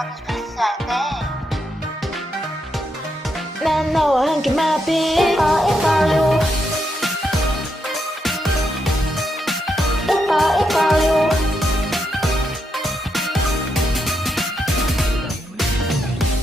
영원히 패스할 때난 너와 함께 마비. 이뻐 이뻐요. 이뻐 이뻐요.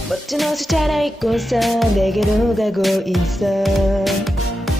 멋진 옷을 차려입고서 내게로 가고 있어.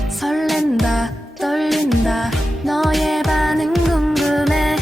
설렌다 떨린다. 너의 반응 궁금해.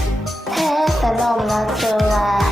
햇살 너무나 좋아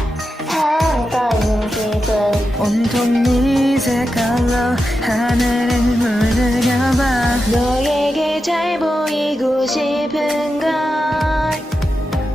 온통 네 색깔로 하늘을 물들여봐. 너에게 잘 보이고 싶은 걸.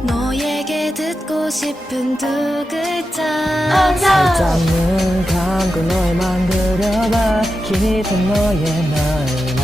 너에게 듣고 싶은 두 글자. 살짝 눈 감고 너만 그려봐. 깊은 너의 마음을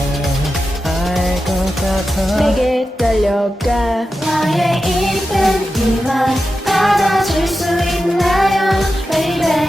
알것 같아. 내게 달려가. 나의 이쁜 이만 받아줄 수 있나요 baby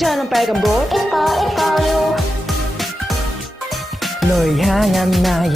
사고처럼 빨간 볼? 이뻐 이뻐요. 널 향한 나의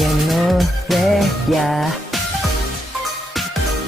노래야.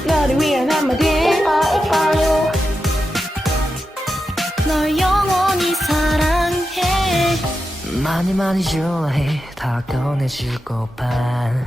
너를 위한 한마디. 이뻐 이뻐요. 널 영원히 사랑해. 많이 많이 좋아해. 다 꺼내줄 것만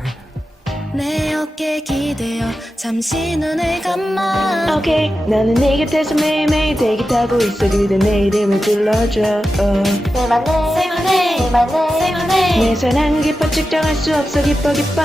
내 어깨 기대어 잠시 눈을 감아. 오케이 나는 네 곁에서 매일매일 대기 타고 있어. 그대 내 이름을 불러줘. 어. 내만의 Say my name. 내만의 Say my name 내 사랑 깊어 측정할 수 없어. 기뻐 기뻐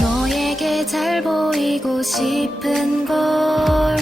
너에게 잘 보이고 싶은 걸.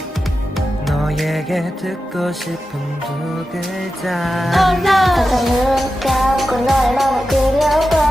너에게 듣고 싶은 두 글자. Oh 눈 감고 너의 맘을 그려봐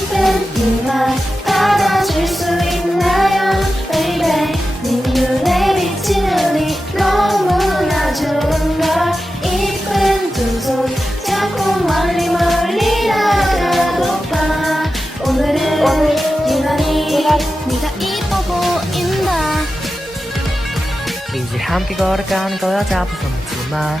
함께 걸어가는 거야 잡고 손 놓지 마.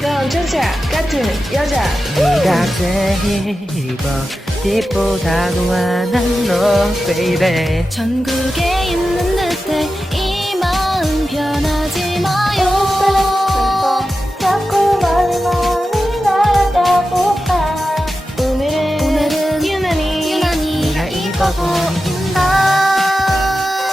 넌 천사 같은 여자. 네가 제일 이뻐. 빛보다고 하는 너 baby. 전국에 있는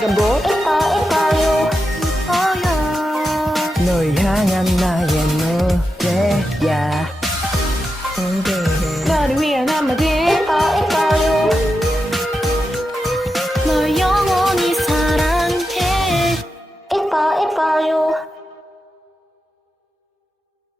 사